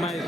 नाही.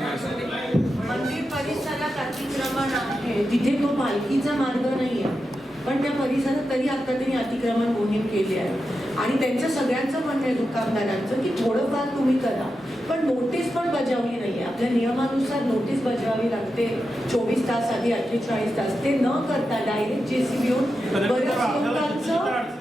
मंदिर परिसरात अतिक्रमण आहे. तिथे तो पालखीचा मार्ग नाही आहे पण त्या परिसरात तरी आता त्यांनी अतिक्रमण मोहीम केली आहे. आणि त्यांचं सगळ्यांचं म्हणणं आहे दुकानदारांचं की थोडंफार तुम्ही करा. पण नोटीस पण बजावली नाही आपल्या नियमानुसार नोटीस बजावावी लागते. चोवीस तास आधी अठ्ठेचाळीस तास. ते न करता डायरेक्ट जेसीबी येऊन बऱ्याच लोकांचं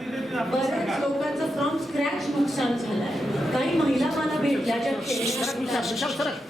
बऱ्याच लोकांचं फ्रॉम स्क्रॅच नुकसान झालंय. काही महिला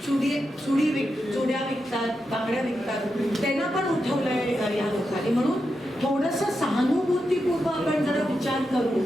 चुडी चुडी विक चुड्या विकतात बांगड्या विकतात. त्यांना पण उठवलंय या लोकांनी. म्हणून थोडंसं सहानुभूतीपूर्व आपण जरा विचार करू.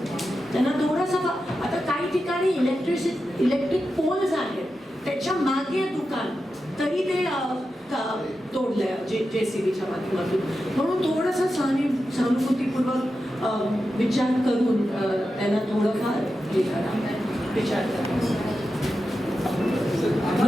त्यांना थोडंसं आता काही ठिकाणी इलेक्ट्रिसिट इलेक्ट्रिक पोल्स आहेत. त्याच्यामागे दुकान. तरी ते तोडलंय जे जे सी बीच्या माध्यमातून. म्हणून थोडंसं सहानु सहानुभूतीपूर्वक विचार करून त्यांना थोडंफार हे करा विचार करा.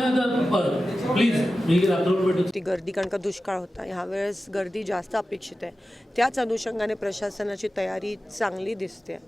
प्लीज मी भेटू ती गर्दी कारण का दुष्काळ होता. ह्यावेळेस गर्दी जास्त अपेक्षित आहे. त्याच अनुषंगाने प्रशासनाची तयारी चांगली दिसते.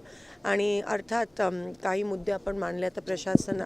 आणि अर्थात काही मुद्दे आपण मांडले तर प्रशासन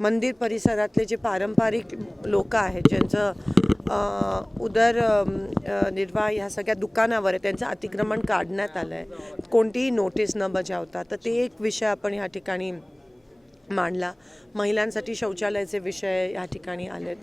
मंदिर परिसरातले जे पारंपरिक लोक आहेत ज्यांचं उदर निर्वाह ह्या सगळ्या दुकानावर आहे त्यांचं अतिक्रमण काढण्यात आलं आहे कोणतीही नोटीस न बजावता. तर ते एक विषय आपण ह्या ठिकाणी मांडला. महिलांसाठी शौचालयाचे विषय या ठिकाणी आलेत.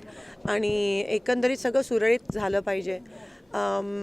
आणि एकंदरीत सगळं सुरळीत झालं पाहिजे.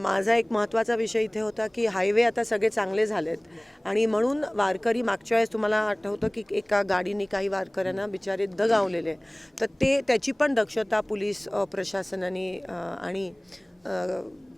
माझा एक महत्त्वाचा विषय इथे होता की हायवे आता सगळे चांगले झालेत. आणि म्हणून वारकरी मागच्या वेळेस तुम्हाला आठवतं की एका गाडीने काही वारकऱ्यांना बिचारे दगावलेले. तर ते त्याची पण दक्षता पोलीस प्रशासनाने आणि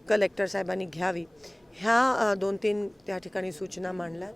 कलेक्टर साहेबांनी घ्यावी. ह्या दोन तीन त्या ठिकाणी सूचना मांडल्यात.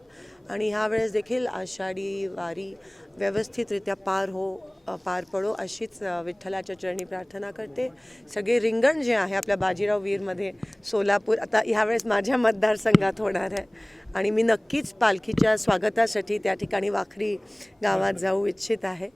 आणि ह्या वेळेस देखील आषाढी वारी व्यवस्थितरित्या पार हो पार पडो अशीच विठ्ठलाच्या चरणी प्रार्थना करते. सगळे रिंगण जे आहे आपल्या बाजीराव वीरमध्ये सोलापूर आता ह्यावेळेस माझ्या मतदारसंघात होणार आहे. आणि मी नक्कीच पालखीच्या स्वागतासाठी त्या ठिकाणी वाखरी गावात जाऊ इच्छित आहे.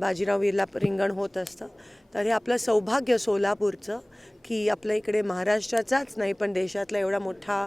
बाजीराव वीरला रिंगण होत असतं. तर हे आपलं सौभाग्य सोलापूरचं की आपल्या इकडे महाराष्ट्राचाच नाही पण देशातला एवढा मोठा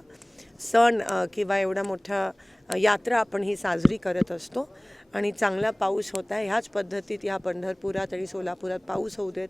सण किंवा एवढा मोठा यात्रा आपण ही साजरी करत असतो. आणि चांगला पाऊस होत आहे. ह्याच पद्धतीत ह्या पंढरपुरात आणि सोलापुरात पाऊस होऊ देत.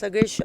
सगळे श